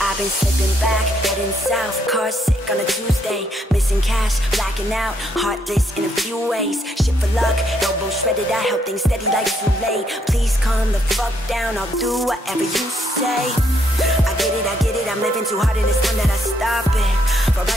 I've been slipping back, heading south, car sick on a Tuesday. Missing cash, blacking out, heartless in a few ways. Shit for luck, elbow shredded, I held things steady like too late. Please calm the fuck down, I'll do whatever you say. I get it, I get it, I'm living too hard and it's time that I stop it.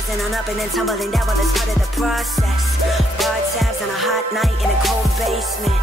Rising on up and then tumbling down, well, it's part of the process. Bar tabs on a hot night in a cold basement.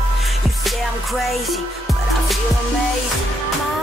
You say I'm crazy, but I feel amazing.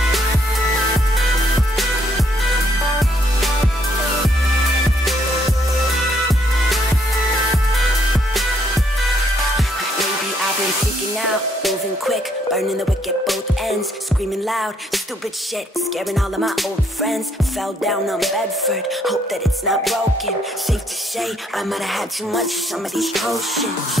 Out, moving quick, burning the wick at both ends, screaming loud, stupid shit, scaring all of my old friends. Fell down on Bedford, hope that it's not broken. Safe to say, I might have had too much of some of these potions.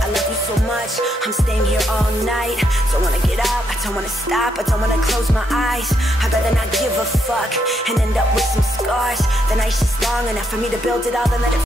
I love you so much, I'm staying here all night. Don't wanna get up, I don't wanna stop, I don't wanna close my eyes. I'd rather not give a fuck and end up with some scars. The night's just long enough for me to build it all and let it